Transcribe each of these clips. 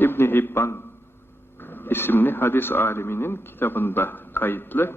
İbn Hibban isimli hadis aliminin kitabında kayıtlı.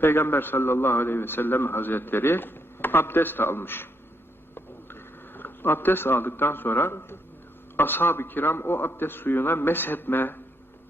Peygamber sallallahu aleyhi ve sellem hazretleri abdest almış. Abdest aldıktan sonra ashab-ı kiram o abdest suyuna meshetme,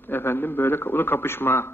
efendim böyle onu kapışma,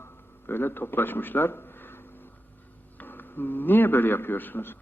böyle toplaşmışlar. Niye böyle yapıyorsunuz?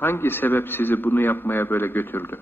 Hangi sebep sizi bunu yapmaya böyle götürdü?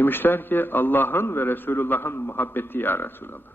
Demişler ki Allah'ın ve Resulullah'ın muhabbeti ya Resulallah.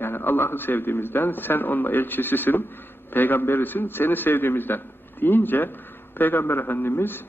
Yani Allah'ı sevdiğimizden, sen onun elçisisin, peygamberisin, seni sevdiğimizden deyince Peygamber Efendimiz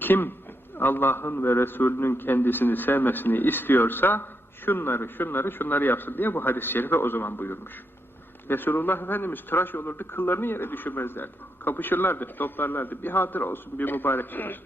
kim Allah'ın ve Resulünün kendisini sevmesini istiyorsa şunları, şunları, şunları yapsın diye bu hadis-i şerife o zaman buyurmuş. Resulullah Efendimiz tıraş olurdu, kıllarını yere düşürmezlerdi. Kapışırlardı, toplarlardı. Bir hatıra olsun, bir mübarek şey olsun.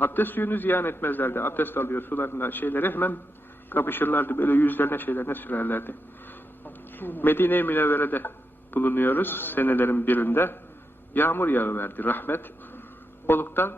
Abdest suyunu ziyan etmezlerdi. Abdest alıyor sularına şeyleri hemen kapışırlardı. Böyle yüzlerine şeylerine sürerlerdi. Medine-i Münevvere'de bulunuyoruz senelerin birinde. Yağmur yağıverdi rahmet. Oluktan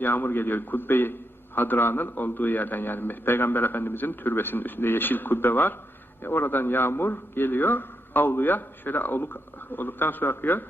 yağmur geliyor. Kubbe-i Hadra'nın olduğu yerden yani Peygamber Efendimizin türbesinin üstünde yeşil kubbe var. E oradan yağmur geliyor avluya. Şöyle oluk, oluktan su akıyor.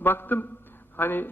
Baktım hani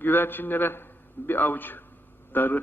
güvercinlere bir avuç darı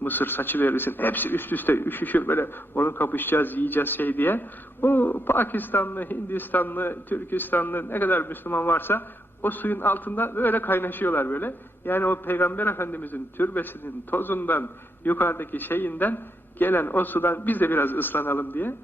mısır saçı verirsin. Hepsi üst üste üşüşür böyle onu kapışacağız, yiyeceğiz şey diye. O Pakistanlı, Hindistanlı, Türkistanlı ne kadar Müslüman varsa o suyun altında böyle kaynaşıyorlar böyle. Yani o Peygamber Efendimizin türbesinin tozundan, yukarıdaki şeyinden gelen o sudan biz de biraz ıslanalım diye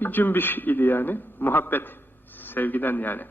bir cümbüş idi yani. Muhabbet, sevgiden yani.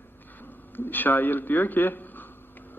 Şair diyor ki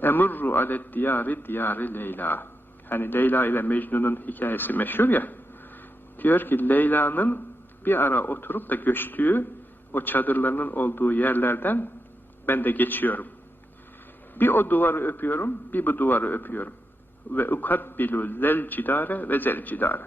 Emurru alet diyari diyari Leyla. Hani Leyla ile Mecnun'un hikayesi meşhur ya. Diyor ki Leyla'nın bir ara oturup da göçtüğü o çadırlarının olduğu yerlerden ben de geçiyorum. Bir o duvarı öpüyorum, bir bu duvarı öpüyorum. Ve ukabbilu zel cidare ve zel cidare.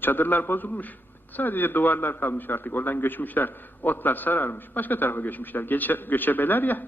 Çadırlar bozulmuş. Sadece duvarlar kalmış artık. Oradan göçmüşler. Otlar sararmış. Başka tarafa göçmüşler. Geçe, göçebeler ya.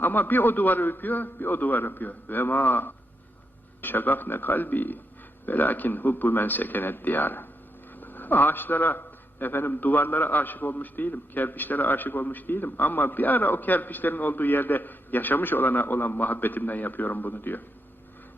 Ama bir o duvarı öpüyor, bir o duvarı öpüyor. Ve ma şagafne kalbi velakin hubbu men sekenet diyar. Ağaçlara, efendim duvarlara aşık olmuş değilim, kerpiçlere aşık olmuş değilim ama bir ara o kerpiçlerin olduğu yerde yaşamış olana olan muhabbetimden yapıyorum bunu diyor.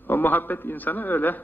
O muhabbet insana öyle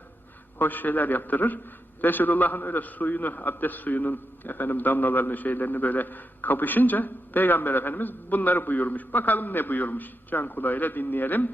hoş şeyler yaptırır. Resulullah'ın öyle suyunu, abdest suyunun efendim damlalarını, şeylerini böyle kapışınca Peygamber Efendimiz bunları buyurmuş. Bakalım ne buyurmuş? Can kulağıyla dinleyelim.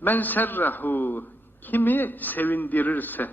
Men serrahu kimi sevindirirse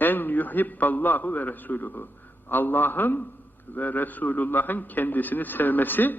en yuhibballahu ve resuluhu Allah'ın ve Resulullah'ın kendisini sevmesi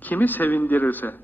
kimi sevindirirse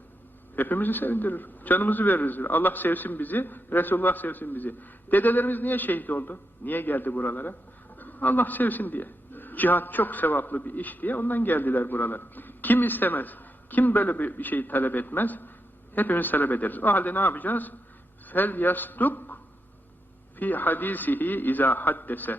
hepimizi sevindirir. Canımızı veririz. Allah sevsin bizi, Resulullah sevsin bizi. Dedelerimiz niye şehit oldu? Niye geldi buralara? Allah sevsin diye. Cihat çok sevaplı bir iş diye ondan geldiler buralara. Kim istemez? Kim böyle bir şey talep etmez? Hepimiz talep ederiz. O halde ne yapacağız? Fel yastuk fi hadisihi iza haddese.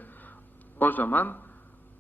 O zaman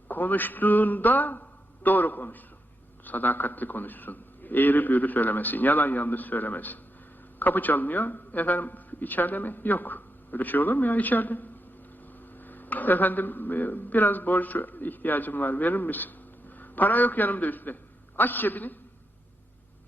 konuştuğunda doğru konuşsun. Sadakatli konuşsun. Eğri büğrü söylemesin. Yalan yanlış söylemesin. Kapı çalınıyor. Efendim içeride mi? Yok. Öyle şey olur mu ya içeride? Efendim biraz borç ihtiyacım var. Verir misin? Para yok yanımda üstte. Aç cebini.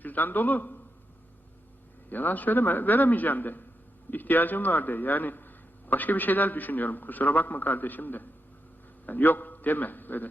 Cüzdan dolu. Yalan söyleme. Veremeyeceğim de. İhtiyacım var de. Yani başka bir şeyler düşünüyorum. Kusura bakma kardeşim de. Yani yok deme. Böyle.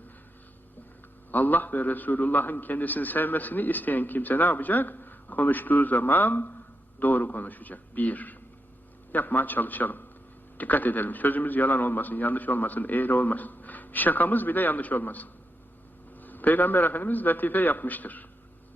Allah ve Resulullah'ın kendisini sevmesini isteyen kimse ne yapacak? Konuştuğu zaman doğru konuşacak. Bir. Yapmaya çalışalım. Dikkat edelim. Sözümüz yalan olmasın, yanlış olmasın, eğri olmasın. Şakamız bile yanlış olmasın. Peygamber Efendimiz latife yapmıştır.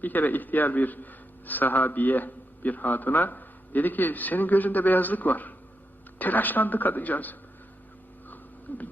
Bir kere ihtiyar bir sahabiye, bir hatuna dedi ki senin gözünde beyazlık var. Telaşlandı kadıncağız.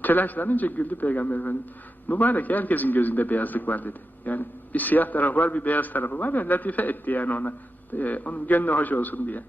Telaşlanınca güldü Peygamber Efendimiz. Mübarek herkesin gözünde beyazlık var dedi. Yani bir siyah tarafı var, bir beyaz tarafı var ya latife etti yani ona. Ee, onun gönlü hoş olsun diye.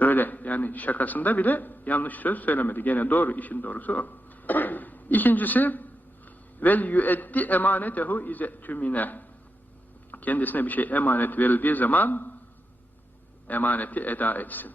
Öyle yani şakasında bile yanlış söz söylemedi. Gene doğru, işin doğrusu o. İkincisi vel yueddi emanetehu ize tümine. Kendisine bir şey emanet verildiği zaman emaneti eda etsin.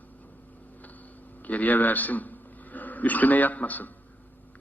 Geriye versin. Üstüne yatmasın.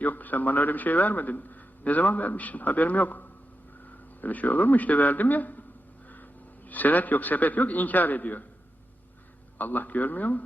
Yok sen bana öyle bir şey vermedin. Ne zaman vermişsin? Haberim yok. Öyle şey olur mu? İşte verdim ya. Senet yok, sepet yok, inkar ediyor. Allah görmüyor mu?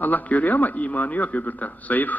Allah görüyor ama imanı yok öbür taraf. Zayıf.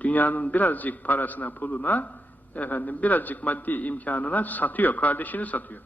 Dünyanın birazcık parasına, puluna, efendim birazcık maddi imkanına satıyor. Kardeşini satıyor.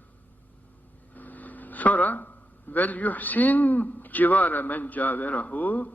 Sonra vel yuhsin civare men caverahu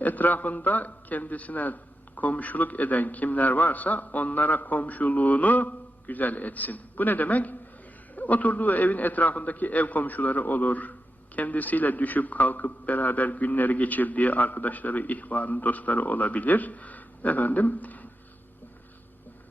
etrafında kendisine komşuluk eden kimler varsa onlara komşuluğunu güzel etsin. Bu ne demek? Oturduğu evin etrafındaki ev komşuları olur. Kendisiyle düşüp kalkıp beraber günleri geçirdiği arkadaşları, ihvanı, dostları olabilir. Efendim,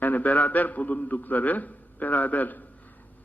yani beraber bulundukları, beraber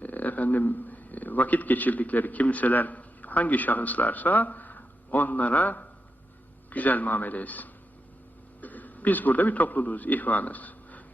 e, efendim e, vakit geçirdikleri kimseler hangi şahıslarsa onlara güzel muamele etsin. Biz burada bir topluluğuz, ihvanız.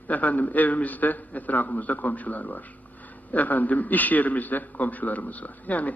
Efendim evimizde, etrafımızda komşular var. Efendim iş yerimizde komşularımız var. Yani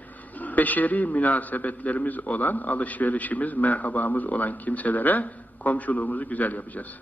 beşeri münasebetlerimiz olan, alışverişimiz, merhabamız olan kimselere komşuluğumuzu güzel yapacağız.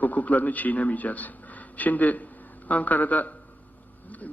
Hukuklarını çiğnemeyeceğiz. Şimdi Ankara'da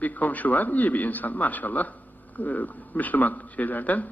bir komşu var, iyi bir insan maşallah, ee, Müslüman şeylerden.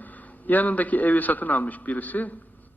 Yanındaki evi satın almış birisi,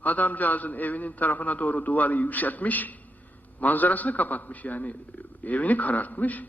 adamcağızın evinin tarafına doğru duvarı yükseltmiş, manzarasını kapatmış yani, evini karartmış,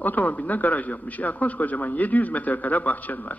otomobiline garaj yapmış. Ya koskocaman 700 metrekare bahçen var.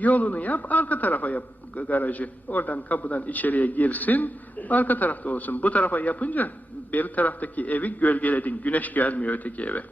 Yolunu yap, arka tarafa yap garajı. Oradan kapıdan içeriye girsin, arka tarafta olsun. Bu tarafa yapınca beri taraftaki evi gölgeledin. Güneş gelmiyor öteki eve.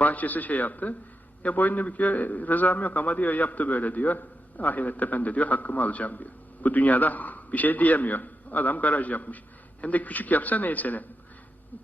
Bahçesi şey yaptı. Ya boynunu büküyor, rızam yok ama diyor yaptı böyle diyor. Ahirette ben de diyor hakkımı alacağım diyor. Bu dünyada bir şey diyemiyor. Adam garaj yapmış. Hem de küçük yapsa neyse ne.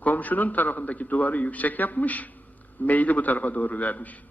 Komşunun tarafındaki duvarı yüksek yapmış, meyli bu tarafa doğru vermiş.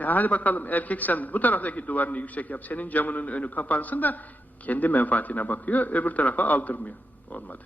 E hadi bakalım erkek sen bu taraftaki duvarını yüksek yap, senin camının önü kapansın da kendi menfaatine bakıyor, öbür tarafa aldırmıyor. Olmadı.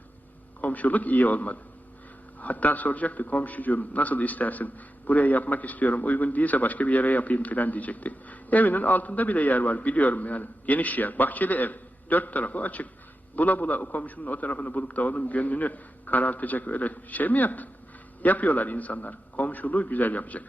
Komşuluk iyi olmadı. Hatta soracaktı komşucuğum nasıl istersin, buraya yapmak istiyorum, uygun değilse başka bir yere yapayım filan diyecekti. Evinin altında bile yer var biliyorum yani, geniş yer, bahçeli ev, dört tarafı açık. Bula bula o komşunun o tarafını bulup da onun gönlünü karartacak öyle şey mi yaptın? Yapıyorlar insanlar. Komşuluğu güzel yapacak.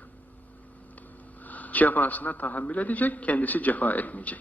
Cefasına tahammül edecek, kendisi cefa etmeyecek.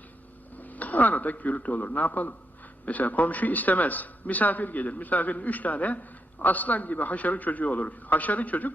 Arada gürültü olur. Ne yapalım? Mesela komşu istemez. Misafir gelir. Misafirin üç tane aslan gibi haşarı çocuğu olur. Haşarı çocuk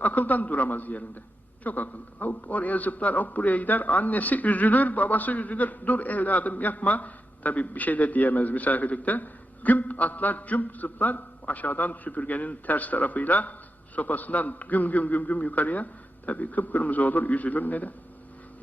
akıldan duramaz yerinde. Çok akıllı. Hop oraya zıplar, hop buraya gider. Annesi üzülür, babası üzülür. Dur evladım yapma. Tabi bir şey de diyemez misafirlikte. Güm atlar, cüm zıplar. Aşağıdan süpürgenin ters tarafıyla sopasından güm güm güm güm yukarıya. Tabi kıpkırmızı olur, üzülür. Neden?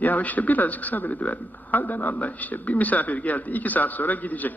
Ya işte birazcık sabrediver. Halden anla işte. Bir misafir geldi, iki saat sonra gidecek.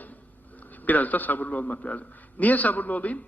Biraz da sabırlı olmak lazım. Niye sabırlı olayım?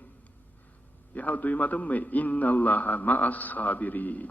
Ya duymadın mı? İnnallaha ma'as sabirin.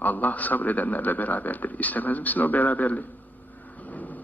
Allah sabredenlerle beraberdir. İstemez misin o beraberliği?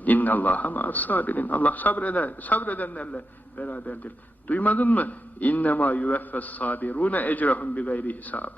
İnnallaha ma'as sabirin. Allah sabreder, sabredenlerle beraberdir. Duymadın mı? İnnemâ yüveffes sabirûne ecrahum bi gayri hisab.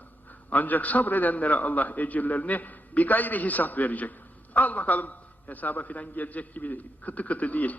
Ancak sabredenlere Allah ecirlerini bir gayri hesap verecek. Al bakalım hesaba filan gelecek gibi kıtı kıtı değil.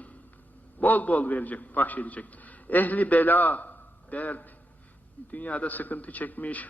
Bol bol verecek, bahşedecek. Ehli bela, dert, dünyada sıkıntı çekmiş,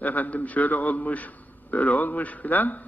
efendim şöyle olmuş, böyle olmuş filan.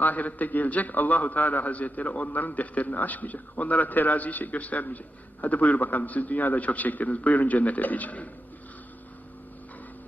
Ahirette gelecek Allahu Teala Hazretleri onların defterini açmayacak. Onlara terazi şey göstermeyecek. Hadi buyur bakalım siz dünyada çok çektiniz. Buyurun cennete diyecek.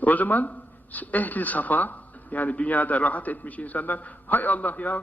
O zaman ehli safa yani dünyada rahat etmiş insanlar hay Allah ya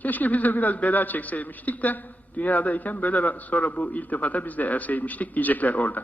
keşke bize biraz bela çekseymiştik de dünyadayken böyle sonra bu iltifata biz de erseymiştik diyecekler orada.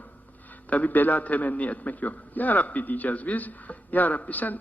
Tabi bela temenni etmek yok. Ya Rabbi diyeceğiz biz. Ya Rabbi sen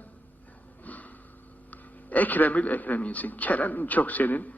Ekremül ekreminsin. Keremin çok senin.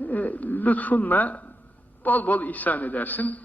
E, lütfunla bol bol ihsan edersin.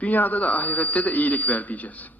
Dünyada da ahirette de iyilik ver diyeceğiz.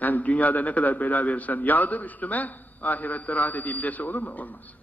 Yani dünyada ne kadar bela verirsen yağdır üstüme ahirette rahat edeyim dese olur mu? Olmaz.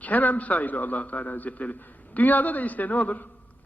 Kerem sahibi allah Teala Hazretleri. Dünyada da iste ne olur?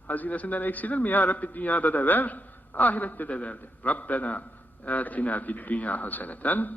Hazinesinden eksilir mi? Ya Rabbi dünyada da ver, ahirette de verdi. Rabbena atina fid dünya haseneten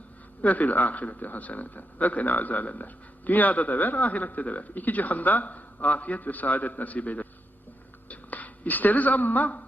ve fil ahireti haseneten ve kena azabenler. Dünyada da ver, ahirette de ver. İki cihanda afiyet ve saadet nasip eyle. İsteriz ama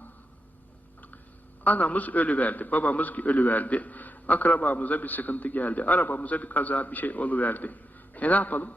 Anamız ölü verdi, babamız ölü verdi, akrabamıza bir sıkıntı geldi, arabamıza bir kaza, bir şey oluverdi. E ne yapalım?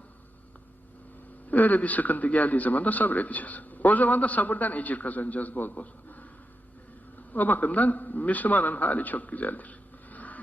Öyle bir sıkıntı geldiği zaman da sabredeceğiz. O zaman da sabırdan ecir kazanacağız bol bol. O bakımdan Müslümanın hali çok güzeldir.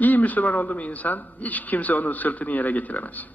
İyi Müslüman oldu mu insan, hiç kimse onun sırtını yere getiremez.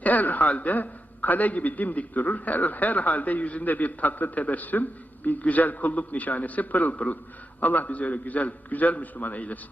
Her halde kale gibi dimdik durur, her, her halde yüzünde bir tatlı tebessüm, bir güzel kulluk nişanesi pırıl pırıl. Allah bizi öyle güzel, güzel Müslüman eylesin.